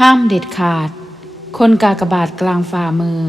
ห้ามเด็ดขาด คนกากบาทกลางฝ่ามือ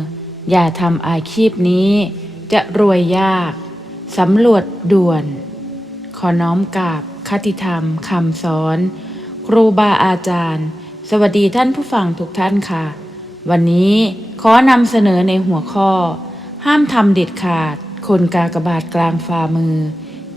อย่าทำอาชีพนี้ จะรวยยากสำรวจด่วน ขอน้อมกราบคติธรรมคำสอน ครูบาอาจารย์ สวัสดีท่านผู้ฟังทุกท่านค่ะ วันนี้ขอนำเสนอในหัวข้อ ห้ามทำเด็ดขาด คนกากบาทกลางฝ่ามือ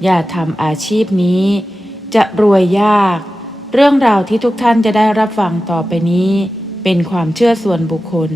อย่าทำอาชีพนี้ จะรวยยาก เรื่องราวที่ทุกท่านจะได้รับฟังต่อไปนี้ เป็นความเชื่อส่วนบุคคล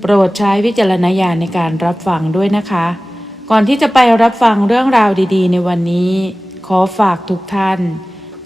โปรดใช้วิจารณญาณในการรับฟังด้วยนะคะ ก่อนที่จะไปรับฟังเรื่องราวดีๆ ในวันนี้ ขอฝากทุกท่าน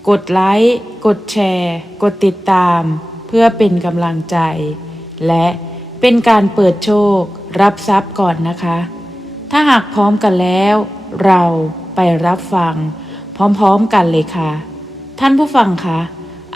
กดไลค์ กดแชร์ กดติดตาม เพื่อเป็นกำลังใจ และเป็นการเปิดโชครับทรัพย์ก่อนนะคะ ถ้าหากพร้อมกันแล้ว เราไปรับฟัง พร้อมๆกันเลยค่ะ ท่านผู้ฟังคะ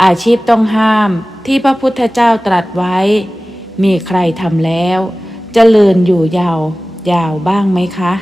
อาชีพต้องห้ามที่พระพุทธเจ้าตรัสไว้ มีใครทำแล้วจเจริญอยู่ยาว ยาวบ้างไหมคะ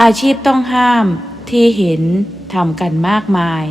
อาชีพต้องห้ามที่เห็นทำกันมากมาย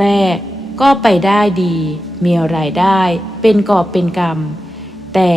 แรก ๆ ก็ไปได้ดี มีรายได้เป็นกอบเป็นกำแต่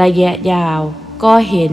ระยะยาวก็เห็น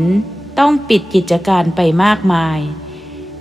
ต้องปิดกิจการไปมากมาย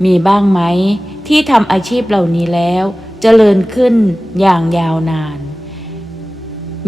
มีบ้างไหมที่ทำอาชีพเหล่านี้แล้ว จริญขึ้นอย่างยาวนาน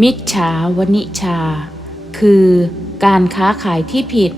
มิจฉาวนิชา คือการค้าขายที่ผิด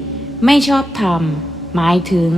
ไม่ชอบธรรม หมายถึง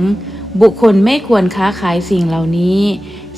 บุคคลไม่ควรค้าขายสิ่งเหล่านี้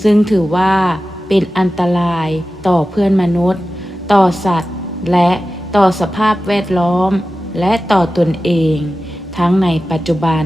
ซึ่งถือว่าเป็นอันตรายต่อเพื่อนมนุษย์ ต่อสัตว์ และต่อสภาพแวดล้อม และต่อตนเอง ทั้งในปัจจุบัน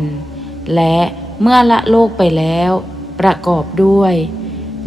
และเมื่อละโลกไปแล้ว ประกอบด้วย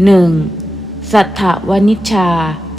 1. สัทธวนิชา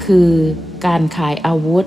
คือการขายอาวุธ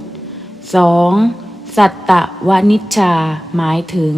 2. สัตตวนิชา หมายถึง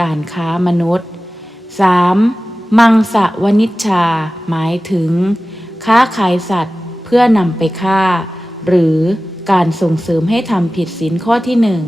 การค้ามนุษย์ 3. มังสวนิชา หมายถึง ค้าขายสัตว์เพื่อนำไปฆ่า หรือการส่งเสริมให้ทำผิดศีลข้อที่หนึ่ง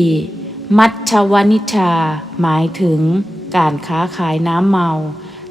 4. มัชชวนิชา หมายถึง การค้าขายน้ำเมา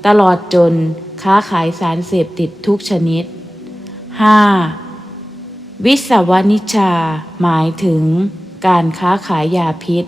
ตลอดจนค้าขายสารเสพติดทุกชนิด 5. วิสวนิชา หมายถึงการค้าขายยาพิษ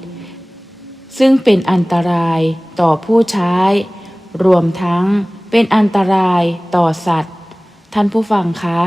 ซึ่งเป็นอันตรายต่อผู้ใช้ รวมทั้งเป็นอันตรายต่อสัตว์ ท่านผู้ฟังคะ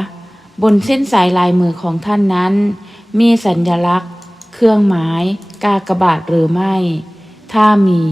บนเส้นสายลายมือของท่านนั้น มีสัญลักษณ์ เครื่องหมาย กากบาทหรือไม่ ถ้ามี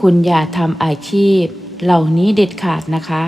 คุณอย่าทำอาชีพ เหล่านี้เด็ดขาดนะคะ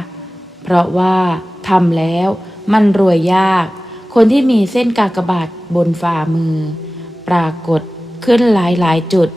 เพราะว่าทำแล้วมันรวยยาก คนที่มีเส้นกากบาทบนฝ่ามือ ปรากฏขึ้นหลายหลายจุด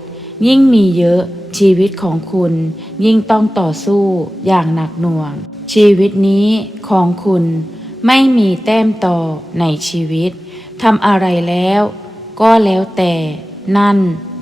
ยิ่งมีเยอะชีวิตของคุณยิ่งต้องต่อสู้อย่างหนักหน่วง ชีวิตนี้ของคุณไม่มีแต้มต่อในชีวิตทำอะไรแล้วก็แล้วแต่นั่น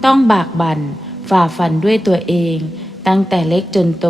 ต้องบากบัน่นฝ่าฟันด้วยตัวเอง ตั้งแต่เล็กจนโต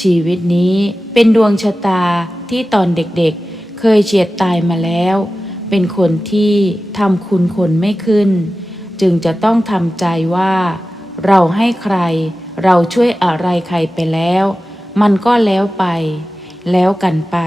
ชีวิตนี้เป็นดวงชะตาที่ตอนเด็กๆ เคยเฉียดตายมาแล้ว เป็นคนที่ทำคุณคนไม่ขึ้น จึงจะต้องทำใจว่า เราให้ใคร เราช่วยอะไรใครไปแล้ว มันก็แล้วไป แล้วกันไป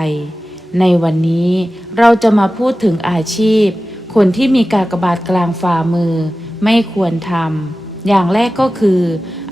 ในวันนี้เราจะมาพูดถึงอาชีพ คนที่มีกากบาทกลางฝ่ามือ ไม่ควรทำอย่างแรกก็คือ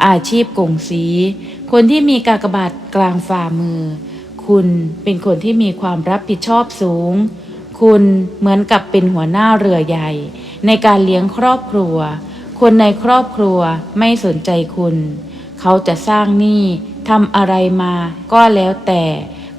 อาชีพกงสี คนที่มีกากบาทกลางฝ่ามือ คุณเป็นคนที่มีความรับผิดชอบสูง คุณเหมือนกับเป็นหัวหน้าเรือใหญ่ ในการเลี้ยงครอบครัว คนในครอบครัวไม่สนใจคุณ เขาจะสร้างหนี้ทำอะไรมาก็แล้วแต่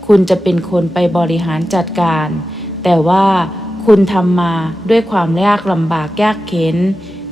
คุณจะเป็นคนไปบริหารจัดการ แต่ว่าคุณทำมาด้วยความยากลำบากยากเข็น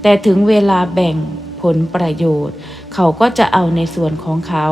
แต่ถึงเวลาแบ่ง ผลประโยชน์ เขาก็จะเอาในส่วนของเขา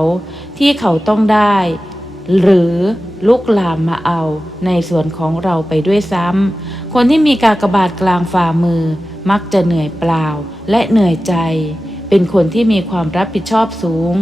ที่เขาต้องได้ หรือลุกลามมาเอาในส่วนของเราไปด้วยซ้ำคนที่มีกากบาทกลางฝ่ามือ มักจะเหนื่อยเปล่าและเหนื่อยใจ เป็นคนที่มีความรับผิดชอบสูง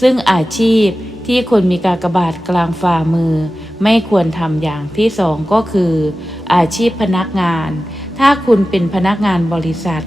ซึ่งอาชีพที่คนมีกากบาทกลางฝ่ามือ ไม่ควรทำอย่างที่สองก็คือ อาชีพพนักงาน ถ้าคุณเป็นพนักงานบริษัท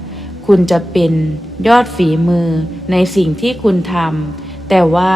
คุณจะเป็นยอดฝีมือในสิ่งที่คุณทำแต่ว่า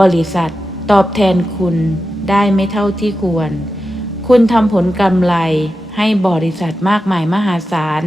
บริษัทตอบแทนคุณได้ไม่เท่าที่ควร คุณทำผลกำไรให้บริษัทมากมายมหาศาล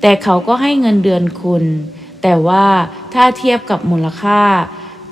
แต่เขาก็ให้เงินเดือนคุณ แต่ว่าถ้าเทียบกับมูลค่า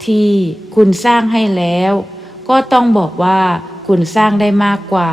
ที่คุณสร้างให้แล้ว ก็ต้องบอกว่าคุณสร้างได้มากกว่า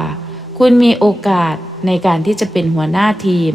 คุณมีโอกาสในการที่จะเป็นหัวหน้าทีม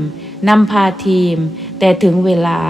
นำพาทีม แต่ถึงเวลา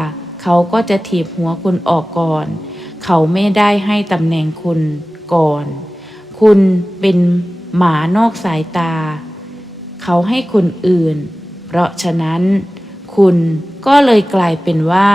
เขาก็จะถีบหัวคุณออกก่อน เขาไม่ได้ให้ตำแหน่งคุณก่อน คุณเป็นหมานอกสายตา เขาให้คนอื่น เพราะฉะนั้น คุณก็เลยกลายเป็นว่า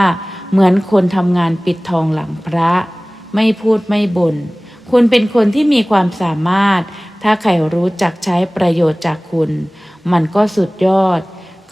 เหมือนคนทำงานปิดทองหลังพระ ไม่พูดไม่บน่นคุณเป็นคนที่มีความสามารถ ถ้าใครรู้จักใช้ประโยชน์จากคุณ มันก็สุดยอด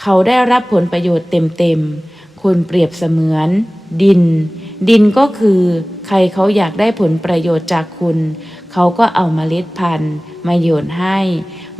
เขาได้รับผลประโยชน์เต็มๆคุณเปรียบเสมือน ดิน ดินก็คือใครเขาอยากได้ผลประโยชน์จากคุณ เขาก็เอาเมล็ดพันธุ์ มาโยนให้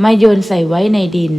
มาโยนใส่ไว้ในดิน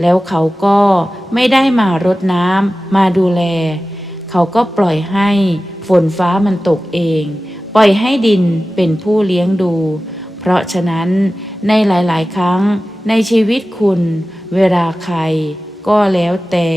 แล้วเขาก็ไม่ได้มารดน้ำมาดูแล เขาก็ปล่อยให้ฝนฟ้ามันตกเอง ปล่อยให้ดินเป็นผู้เลี้ยงดู เพราะฉะนั้นในหลาย ๆ ครั้งในชีวิตคุณ เวลาใคร ก็แล้วแต่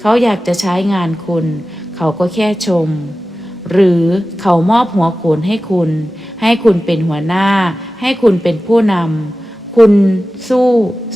เขาอยากจะใช้งานคุณ เขาก็แค่ชม หรือเขามอบหัวโขนให้คุณ ให้คุณเป็นหัวหน้า ให้คุณเป็นผู้นำคุณสู้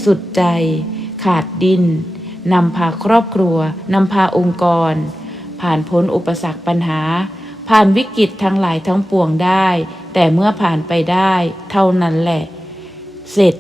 สุดใจ ขาดดินนำพาครอบครัวนำพาองค์กร ผ่านพ้นอุปสรรคปัญหา ผ่านวิกฤตทั้งหลายทั้งปวงได้ แต่เมื่อผ่านไปได้ เท่านั้นแหละ เสร็จ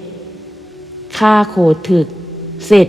ฆ่าโขถึก เสร็จ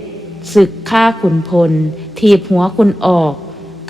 ศึกฆ่าขุนพลทีบหัวคุณออก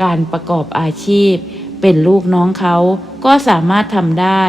การประกอบอาชีพ เป็นลูกน้องเขาก็สามารถทำได้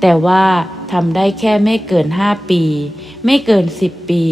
แต่ว่าทำได้แค่ไม่เกินห้าปี ไม่เกินสิบปี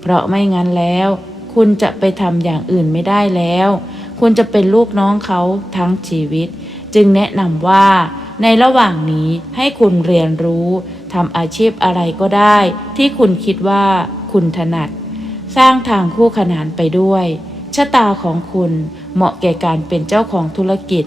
เพราะไม่งั้นแล้ว คุณจะไปทำอย่างอื่นไม่ได้แล้ว คุณจะเป็นลูกน้องเขาทั้งชีวิต จึงแนะนำว่า ในระหว่างนี้ให้คุณเรียนรู้ทำอาชีพอะไรก็ได้ ที่คุณคิดว่าคุณถนัด สร้างทางคู่ขนานไปด้วย ชะตาของคุณเหมาะแก่การเป็นเจ้าของธุรกิจ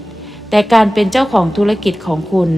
แต่การเป็นเจ้าของธุรกิจของคุณ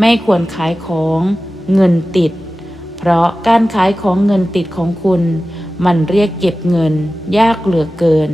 ไม่ควรขายของเงินติด เพราะการขายของเงินติดของคุณ มันเรียกเก็บเงิน ยากเหลือเกิน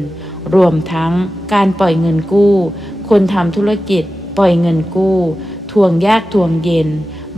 รวมทั้งการปล่อยเงินกู้ คนทำธุรกิจปล่อยเงินกู้ทวงยากทวงเย็น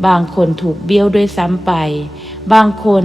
บางคนถูกเบี้ยวด้วยซ้ำไป บางคน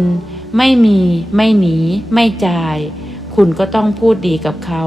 ไม่มีไม่หนี ไม่จ่าย คุณก็ต้องพูดดีกับเขา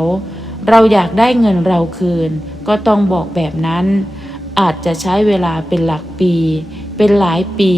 เราอยากได้เงินเราคืน ก็ต้องบอกแบบนั้น อาจจะใช้เวลาเป็นหลักปี เป็นหลายปี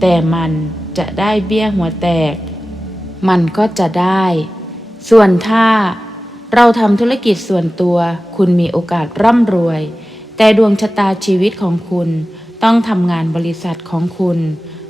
แต่มันจะได้เบี้ยหัวแตก มันก็จะได้ ส่วนถ้า เราทำธุรกิจส่วนตัว คุณมีโอกาสร่ำรวย แต่ดวงชะตาชีวิตของคุณต้องทำงานบริษัทของคุณ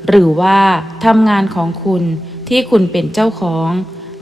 หรือว่าทำงานของคุณ ที่คุณเป็นเจ้าของ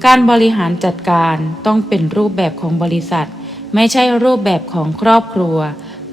การบริหารจัดการต้องเป็นรูปแบบของบริษัท ไม่ใช่รูปแบบของครอบครัว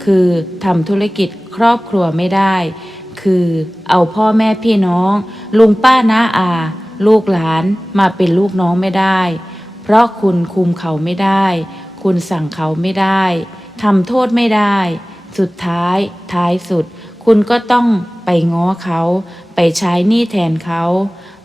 คือทำธุรกิจครอบครัวไม่ได้ คือเอาพ่อแม่พี่น้อง ลุงป้าน้าอา ลูกหลานมาเป็นลูกน้องไม่ได้ เพราะคุณคุมเขาไม่ได้ คุณสั่งเขาไม่ได้ทำโทษไม่ได้ สุดท้ายท้ายสุด คุณก็ต้องไปง้อเขา ไปใช้หนี้แทนเขา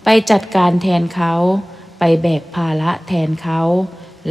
ไปจัดการแทนเขา ไปแบกภาระแทนเขา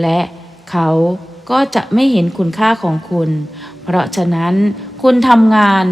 และเขาก็จะไม่เห็นคุณค่าของคุณ เพราะฉะนั้นคุณทำงาน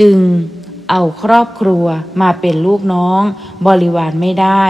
จึงเอาครอบครัวมาเป็นลูกน้อง บริวารไม่ได้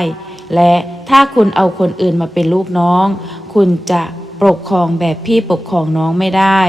และถ้าคุณเอาคนอื่นมาเป็นลูกน้อง คุณจะปกครองแบบพี่ปกครองน้องไม่ได้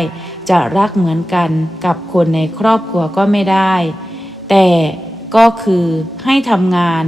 จะรักเหมือนกันกับคนในครอบครัวก็ไม่ได้ แต่ก็คือให้ทำงาน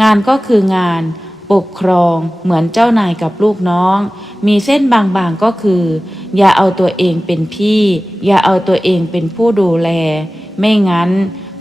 งานก็คืองาน ปกครอง เหมือนเจ้านายกับลูกน้อง มีเส้นบางๆก็คือ อย่าเอาตัวเองเป็นพี่ อย่าเอาตัวเองเป็นผู้ดูแล ไม่งั้น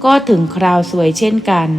ก็ถึงคราวสวยเช่นกัน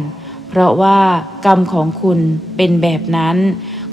เพราะว่ากรรมของคุณเป็นแบบนั้น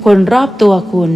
คนรอบตัวคุณ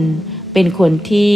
เป็นคนที่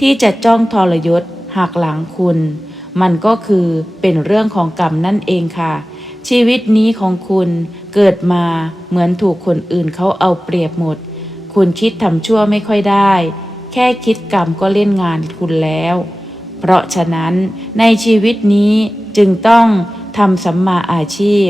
ที่จะจ้องทรยศหักหลังคุณ มันก็คือเป็นเรื่องของกรรมนั่นเองค่ะ ชีวิตนี้ของคุณเกิดมาเหมือนถูกคนอื่นเขาเอาเปรียบหมด คุณคิดทำชั่วไม่ค่อยได้ แค่คิดกรรมก็เล่นงานคุณแล้ว เพราะฉะนั้นในชีวิตนี้จึงต้องทำสัมมาอาชีพ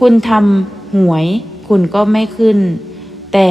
คุณทำหวยคุณก็ไม่ขึ้น แต่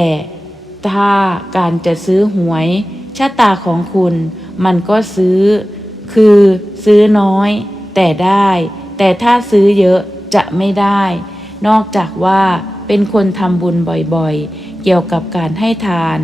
ถ้าการจะซื้อหวยชะตาของคุณมันก็ซื้อ คือซื้อน้อย แต่ได้ แต่ถ้าซื้อเยอะ จะไม่ได้ นอกจากว่าเป็นคนทำบุญบ่อยๆ เกี่ยวกับการให้ทาน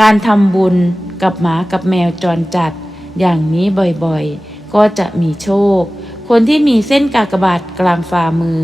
การทำบุญกับหมากับแมวจรจัด อย่างนี้บ่อยๆ ก็จะมีโชค คนที่มีเส้นกากบาทกลางฝ่ามือ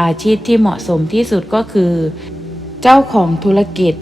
อาชีพที่เหมาะสมที่สุดก็คือ เจ้าของธุรกิจ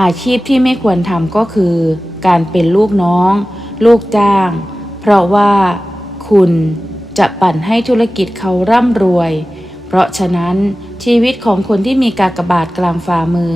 อาชีพที่ไม่ควรทำก็คือ การเป็นลูกน้อง ลูกจ้าง เพราะว่าคุณจะปั่นให้ธุรกิจเขาร่ำรวย เพราะฉะนั้นชีวิตของคนที่มีกากบาทกลางฝ่ามือ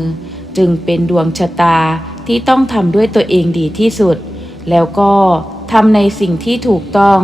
จึงเป็นดวงชะตาที่ต้องทำด้วยตัวเองดีที่สุด แล้วก็ทำในสิ่งที่ถูกต้อง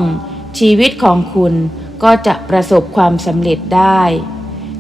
ชีวิตของคุณก็จะประสบความสำเร็จได้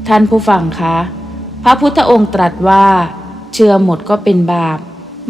ท่านผู้ฟังคะ พระพุทธองค์ตรัสว่า เชื่อหมดก็เป็นบาป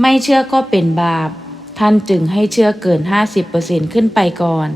ไม่เชื่อก็เป็นบาป ท่านจึงให้เชื่อเกิน 50%ขึ้นไปก่อน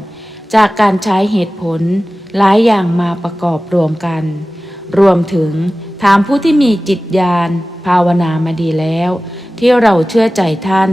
จากการใช้เหตุผลหลายอย่างมาประกอบรวมกัน รวมถึงถามผู้ที่มีจิตญาณภาวนามาดีแล้ว ที่เราเชื่อใจท่าน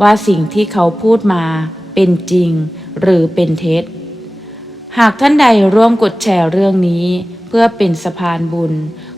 ว่าสิ่งที่เขาพูดมาเป็นจริงหรือเป็นเท็จ หากท่านใดร่วมกดแชร์เรื่องนี้ เพื่อเป็นสะพานบุญ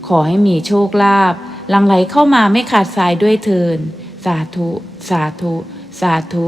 ขอให้มีโชคลาภหลังไหลเข้ามาไม่ขาดสายด้วยเทิน สาธุ สาธุ สาธุ